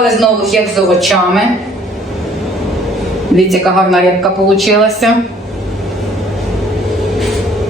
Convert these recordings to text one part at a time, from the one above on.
Але знову ж як з овочами. Дивіться, яка гарна рибка вийшла.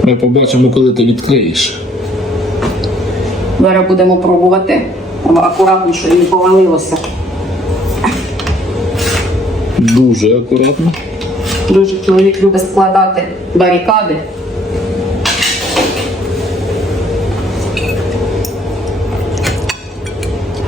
Ми побачимо, коли ти відкриєш. Зараз будемо пробувати. Акуратно, щоб не повалилося. Дуже акуратно. Дуже чоловік любить складати барикади.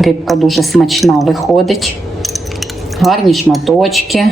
Рибка дуже смачна виходить. Гарні шматочки.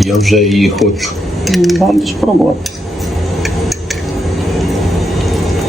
Я вже її хочу. М, Будеш пробувати.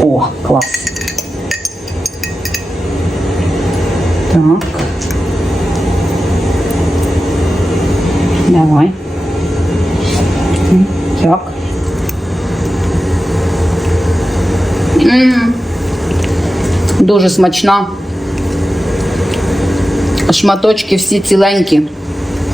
О, клас. Так. Давай. Дуже смачна. Шматочки всі ціленькі.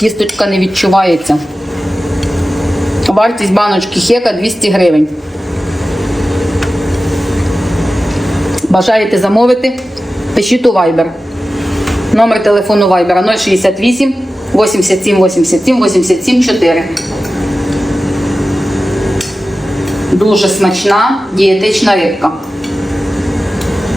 Кісточка не відчувається. Вартість баночки хека 200 гривень. Бажаєте замовити? Пишіть у Viber. Номер телефону Viber 068 87 87 87 4. Дуже смачна дієтична рибка.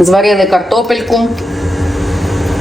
Зварили картопельку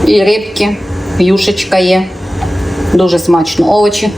і рибки, юшечка є. Дуже смачно. Овочі.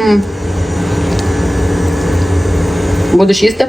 М. Будеш їсти?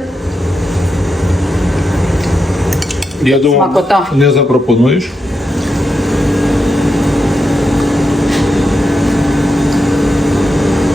Я Смакота. не запропонуєш.